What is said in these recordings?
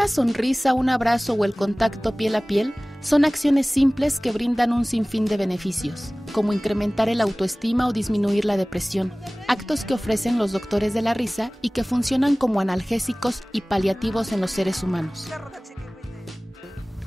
Una sonrisa, un abrazo o el contacto piel a piel son acciones simples que brindan un sinfín de beneficios, como incrementar el autoestima o disminuir la depresión, actos que ofrecen los doctores de la risa y que funcionan como analgésicos y paliativos en los seres humanos.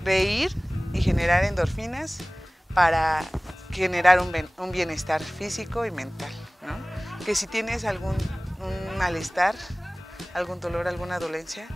Reír y generar endorfinas para generar un, bienestar físico y mental. Que si tienes algún malestar, algún dolor, alguna dolencia,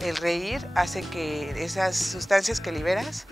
el reír hace que esas sustancias que liberas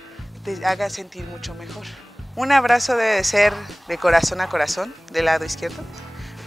te haga sentir mucho mejor. Un abrazo debe ser de corazón a corazón, del lado izquierdo.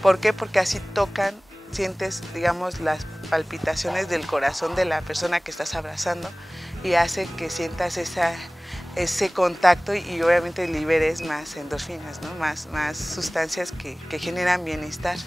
¿Por qué? Porque así tocan, sientes, digamos, las palpitaciones del corazón de la persona que estás abrazando y hace que sientas esa, ese contacto y, obviamente liberes más endorfinas, ¿no? más, más sustancias que, que generan bienestar.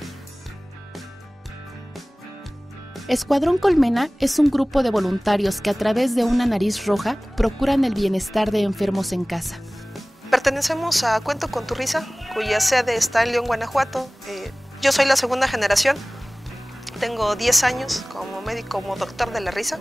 Escuadrón Colmena es un grupo de voluntarios que a través de una nariz roja procuran el bienestar de enfermos en casa. Pertenecemos a Cuento con tu risa, cuya sede está en León, Guanajuato. Eh, yo soy la segunda generación, tengo 10 años como médico, como doctor de la risa.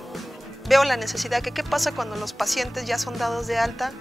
Veo la necesidad que qué pasa cuando los pacientes ya son dados de alta,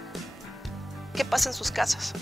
qué pasa en sus casas.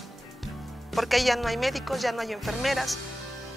Porque ya no hay médicos, ya no hay enfermeras,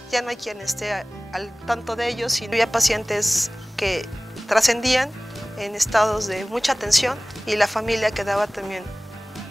ya no hay quien esté al tanto de ellos y había pacientes que trascendían en estados de mucha tensión y la familia quedaba también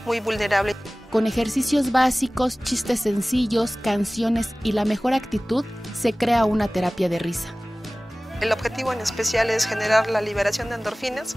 muy vulnerable. Con ejercicios básicos, chistes sencillos, canciones y la mejor actitud, se crea una terapia de risa. El objetivo en especial es generar la liberación de endorfinas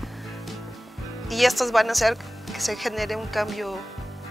y estas van a hacer que se genere un cambio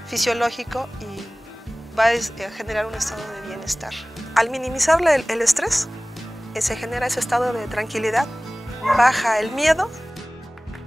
fisiológico y va a generar un estado de bienestar. Al minimizar el, estrés, eh, se genera ese estado de tranquilidad, baja el miedo.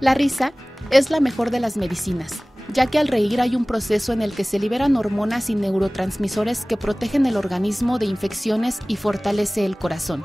La risa es la mejor de las medicinas, ya que al reír hay un proceso en el que se liberan hormonas y neurotransmisores que protegen el organismo de infecciones y fortalece el corazón.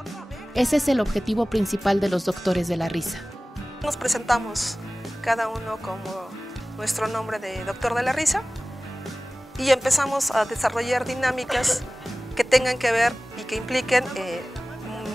Ese es el objetivo principal de los doctores de la risa. Nos presentamos cada uno como nuestro nombre de doctor de la risa y empezamos a desarrollar dinámicas que tengan que ver y que impliquen eh,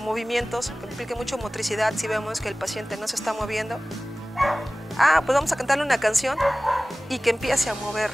movimientos, que impliquen mucho motricidad si vemos que el paciente no se está moviendo. Ah, pues vamos a cantarle una canción y que empiece a mover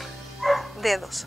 dedos.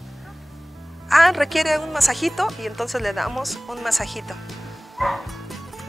Ah, requiere un masajito y entonces le damos un masajito.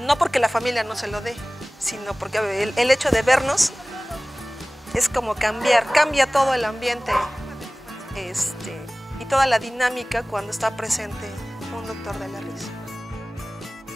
No porque la familia no se lo dé, sino porque el, el hecho de vernos es como cambiar, cambia todo el ambiente este, y toda la dinámica cuando está presente un doctor de la risa.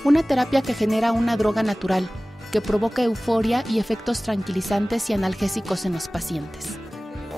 Una terapia que genera una droga natural, que provoca euforia y efectos tranquilizantes y analgésicos en los pacientes.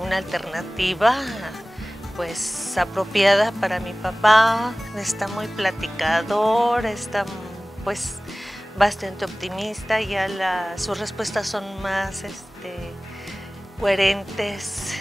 Una alternativa pues apropiada para mi papá, está muy platicador, está pues bastante optimista, ya la, sus respuestas son más este, coherentes,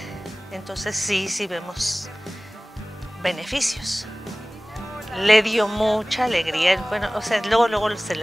entonces sí, sí vemos beneficios le dio mucha alegría. Bueno, o sea, luego, luego se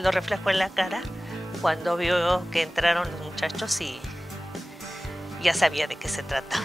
lo reflejó en la cara cuando vio que entraron los muchachos y ya sabía de qué se trataba.